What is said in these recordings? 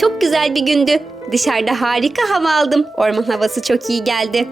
Çok güzel bir gündü. Dışarıda harika hava aldım. Orman havası çok iyi geldi.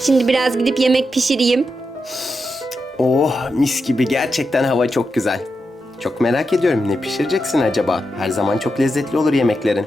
Şimdi biraz gidip yemek pişireyim. Oh mis gibi gerçekten hava çok güzel. Çok merak ediyorum ne pişireceksin acaba? Her zaman çok lezzetli olur yemeklerin.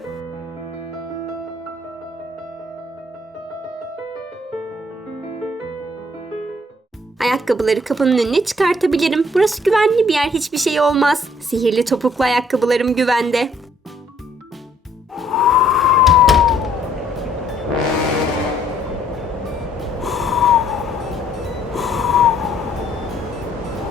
Ayakkabıları kapının önüne çıkartabilirim. Burası güvenli bir yer, hiçbir şey olmaz. Sihirli topuklu ayakkabılarım güvende.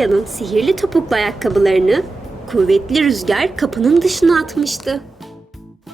Cinderella'nın sihirli topuklu ayakkabılarını kuvvetli rüzgar kapının dışına atmıştı.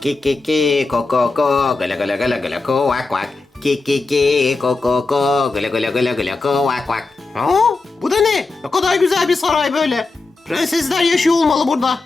Ki ki ki ko ko ko gala gala gala gala ko vak vak. Ki ki ki ko ko gala gala gala gala ko vak vak. Aa, bu da ne? Ne kadar güzel bir saray böyle. Prensesler yaşıyor olmalı burada.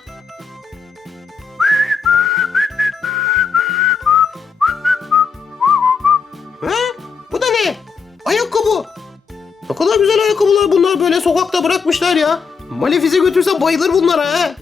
Bunlar böyle sokakta bırakmışlar ya. Malefiz'e götürse bayılır bunlara ha.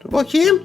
Dur bakayım.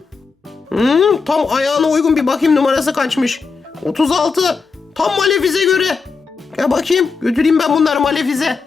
Hmm, tam ayağına uygun bir bakayım numarası kaçmış. 36. Tam Malefiz'e göre. Gel bakayım götüreyim ben bunları Malefiz'e.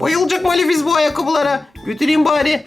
Bayılacak Malefiz bu ayakkabılara. Götüreyim bari.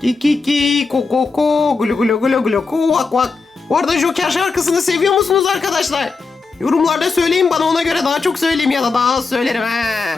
Ki ki ki ko ko ko gulu gulu gulu gulu ko vak. Bu arada Joker şarkısını seviyor musunuz arkadaşlar? Yorumlarda söyleyin bana ona göre daha çok söyleyeyim ya da daha az söylerim ha.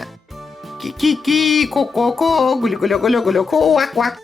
Ki ki ki ko ko ko gulu gulu gulu gulu ko vak vak.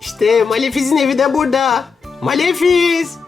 İşte Malefiz'in evi de burada. Malefiz!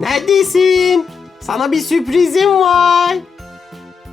Neredesin? Sana bir sürprizim var.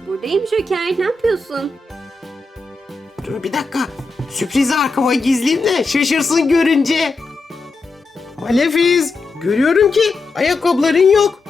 Buradayım Joker, ne yapıyorsun? Dur bir dakika. Sürprizi arkama gizleyeyim de şaşırsın görünce. Malefiz, görüyorum ki ayakkabıların yok.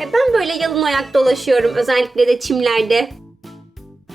E ben böyle yalın ayak dolaşıyorum, özellikle de çimlerde.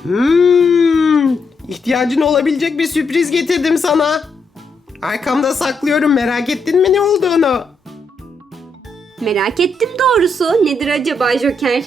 Hmm, ihtiyacın olabilecek bir sürpriz getirdim sana. Arkamda saklıyorum merak ettin mi ne olduğunu? Merak ettim doğrusu. Nedir acaba Joker?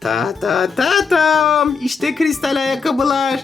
Ta ta ta tam. İşte kristal ayakkabılar.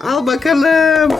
Al bakalım.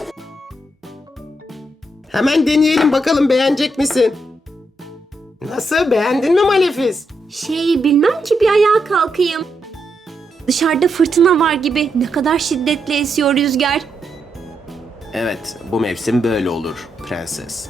Hemen deneyelim bakalım beğenecek misin? Nasıl beğendin mi Malefiz? Şey bilmem ki bir ayağa kalkayım. Dışarıda fırtına var gibi. Ne kadar şiddetli esiyor rüzgar. Evet bu mevsim böyle olur prenses.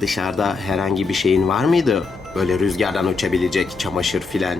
Dışarıda herhangi bir şeyin var mıydı? Böyle rüzgardan uçabilecek çamaşır filan.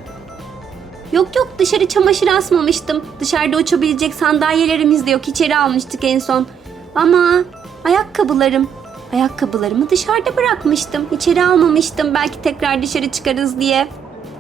Yok yok dışarı çamaşır asmamıştım. Dışarıda uçabilecek sandalyelerimiz de yok. İçeri almıştık en son. Ama ayakkabılarım. Ayakkabılarımı dışarıda bırakmıştım. İçeri almamıştım. Belki tekrar dışarı çıkarız diye.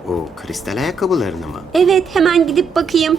O kristal ayakkabılarını mı? Evet hemen gidip bakayım.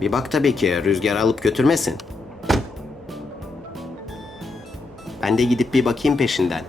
Bir bak tabii ki rüzgar alıp götürmesin. Ben de gidip bir bakayım peşinden.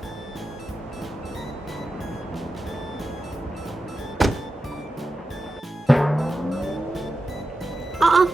Aa,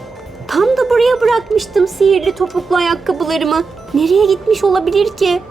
tam da buraya bırakmıştım sihirli topuklu ayakkabılarımı. Nereye gitmiş olabilir ki?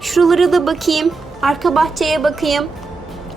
Şuralara da bakayım. Arka bahçeye bakayım.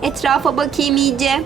Etrafa bakayım iyice.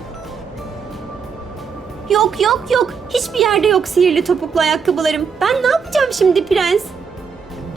Yok yok yok. Hiçbir yerde yok sihirli topuklu ayakkabılarım. Ben ne yapacağım şimdi prens?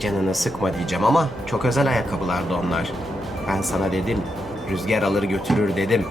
Canını sıkma diyeceğim ama çok özel ayakkabılardı onlar. Ben sana dedim, rüzgar alır götürür dedim.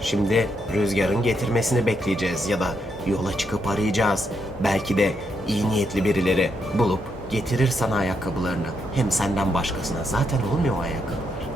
Şimdi rüzgarın getirmesini bekleyeceğiz ya da yola çıkıp arayacağız. Belki de iyi niyetli birileri bulup getirir sana ayakkabılarını. Hem senden başkasına zaten olmuyor o ayakkabılar.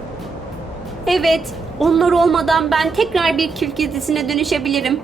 Evet, onlar olmadan ben tekrar bir kül kedisine dönüşebilirim.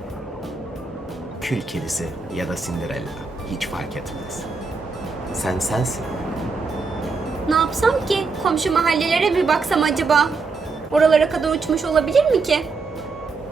Kül kedisi ya da Cinderella hiç fark etmez. Sen sensin. Ne yapsam ki? Komşu mahallelere mi baksam acaba? Oralara kadar uçmuş olabilir mi ki?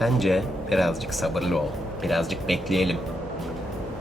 Bence birazcık sabırlı ol. Birazcık bekleyelim.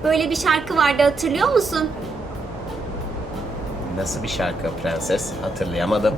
Böyle bir şarkı vardı hatırlıyor musun? Nasıl bir şarkı prenses hatırlayamadım.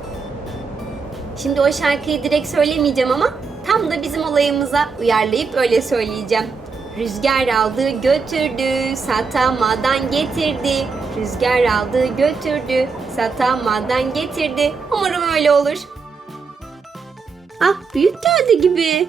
Şimdi o şarkıyı direkt söylemeyeceğim ama tam da bizim olayımıza uyarlayıp öyle söyleyeceğim. Rüzgar aldı götürdü, satamadan getirdi. Rüzgar aldı götürdü, satamadan getirdi. Umarım öyle olur. Ah büyük geldi gibi.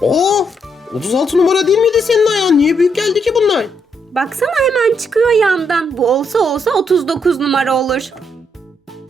Of! 36 numara değil miydi senin ayağın? Niye büyük geldi ki bunlar? Baksana hemen çıkıyor yandan. Bu olsa olsa 39 numara olur.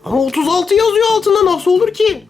Ama 36 yazıyor altında nasıl olur ki?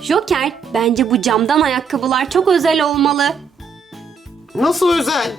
Joker, bence bu camdan ayakkabılar çok özel olmalı. Nasıl özel?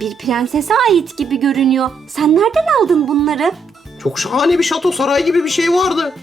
Bir prensese ait gibi görünüyor. Sen nereden aldın bunları? Çok şahane bir şato saray gibi bir şey vardı.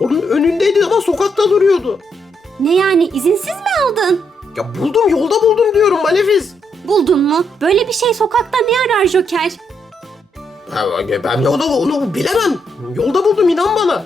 Onun önündeydi ama sokakta duruyordu. Ne yani izinsiz mi aldın? Ya buldum yolda buldum diyorum Malefiz. Buldun mu? Böyle bir şey sokakta ne arar Joker? Ben, ben yolda onu bilemem. Yolda buldum inan bana.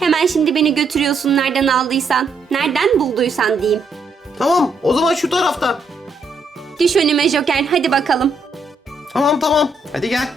Hemen şimdi beni götürüyorsun nereden aldıysan. Nereden bulduysan diyeyim. Tamam o zaman şu tarafta. Düş önüme Joker hadi bakalım. Tamam tamam hadi gel.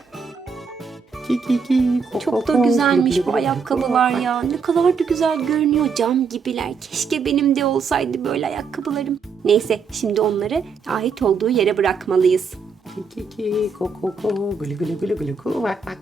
Çok da güzelmiş bu ayakkabılar ya. Ne kadar da güzel görünüyor cam gibiler. Keşke benim de olsaydı böyle ayakkabılarım. Neyse şimdi onları ait olduğu yere bırakmalıyız. Ki, ki, ki, ko, ko, ko, gülü gülü gülü gülü bak bak.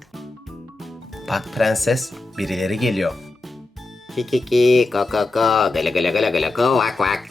Bak prenses birileri geliyor. Ki ki ki ko ko gülü gülü gülü ko vak vak.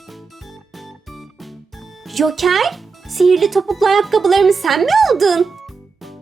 Joker, sihirli topuklu ayakkabılarımı sen mi aldın?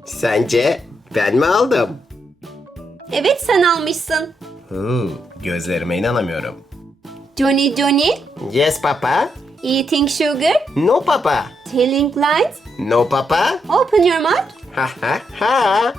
Sence ben mi aldım? Evet sen almışsın. Hmm, gözlerime inanamıyorum. Johnny Johnny, Yes papa. eating sugar, No papa. telling lies, No papa. open your mouth. Ha ha ha.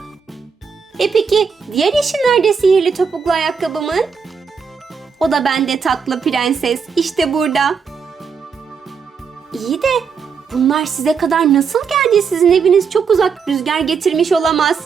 E peki diğer eşi nerede sihirli topuklu ayakkabımın? O da bende tatlı prenses. İşte burada. İyi de bunlar size kadar nasıl geldi? Sizin eviniz çok uzak. Rüzgar getirmiş olamaz.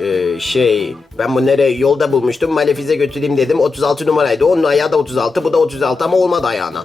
Ee, şey ben bunları yolda bulmuştum Malefiz'e götüreyim dedim 36 numaraydı onun ayağı da 36 bu da 36 ama olmadı ayağına.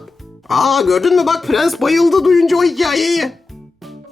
Aa gördün mü bak prens bayıldı duyunca o hikayeyi.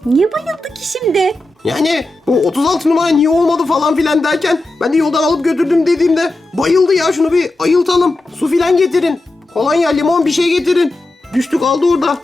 Niye bayıldı ki şimdi? Yani bu 36 numara niye olmadı falan filan derken ben de yoldan alıp götürdüm dediğimde bayıldı ya şunu bir ayıltalım. Su filan getirin. Kolonya limon bir şey getirin. Düştü kaldı orada.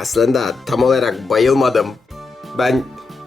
Aslında tam olarak bayılmadım. Ben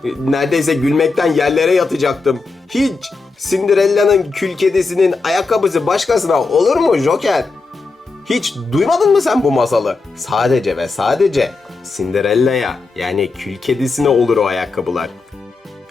e, neredeyse gülmekten yerlere yatacaktım. Hiç Cinderella'nın kül kedisinin ayakkabısı başkasına olur mu Joker? Hiç duymadın mı sen bu masalı? Sadece ve sadece Cinderella'ya yani kül kedisine olur o ayakkabılar.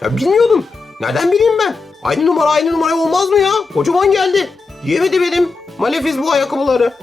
Ya bilmiyordum. Nereden bileyim ben? Aynı numara aynı numara olmaz mı ya? Kocaman geldi. Yemedi benim. Malefiz bu ayakkabıları.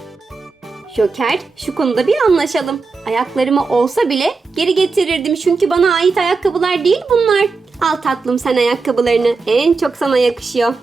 Joker, şu konuda bir anlaşalım. Ayaklarıma olsa bile geri getirirdim çünkü bana ait ayakkabılar değil bunlar. Al tatlım sen ayakkabılarını. En çok sana yakışıyor.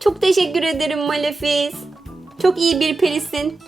Çok teşekkür ederim Malefiz. Çok iyi bir perisin.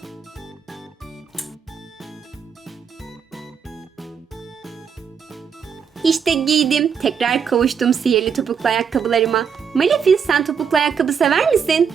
İşte giydim. Tekrar kavuştum sihirli topuklu ayakkabılarıma. Malefiz sen topuklu ayakkabı sever misin?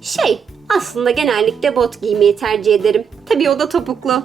Şey, aslında genellikle bot giymeyi tercih ederim. Tabii o da topuklu.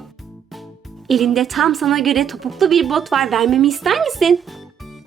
Elinde tam sana göre topuklu bir bot var. Vermemi ister misin?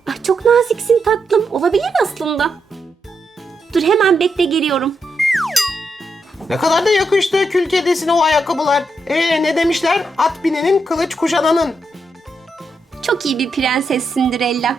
Ah, çok naziksin tatlım. Olabilir aslında. Dur hemen bekle geliyorum. Ne kadar da yakıştı kül kedisine o ayakkabılar. Ee ne demişler? At binenin kılıç kuşananın. Çok iyi bir prenses Cinderella.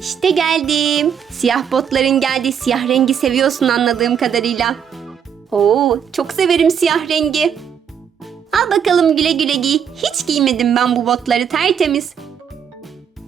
İşte geldim. Siyah botların geldi. Siyah rengi seviyorsun anladığım kadarıyla. Oo, çok severim siyah rengi. Al bakalım güle güle giy. Hiç giymedim ben bu botları tertemiz.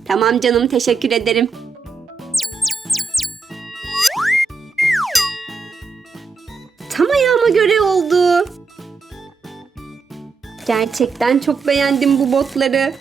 Tamam canım teşekkür ederim. Tam ayağıma göre oldu. Gerçekten çok beğendim bu botları.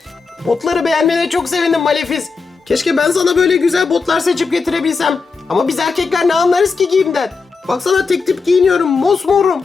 Botları beğenmene çok sevindim Malefiz. Keşke ben sana böyle güzel botlar seçip getirebilsem. Ama biz erkekler ne anlarız ki giyimden? Baksana tek tip giyiniyorum mosmorum.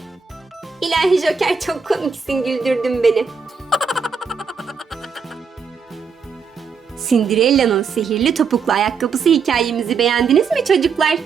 İlahi Joker çok komiksin güldürdün beni. Cinderella'nın sihirli topuklu ayakkabısı hikayemizi beğendiniz mi çocuklar?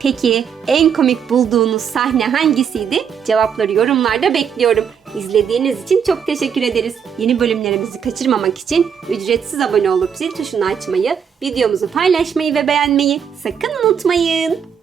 Peki en komik bulduğunuz sahne hangisiydi? Cevapları yorumlarda bekliyorum. İzlediğiniz için çok teşekkür ederiz. Yeni bölümlerimizi kaçırmamak için ücretsiz abone olup zil tuşunu açmayı, videomuzu paylaşmayı ve beğenmeyi sakın unutmayın.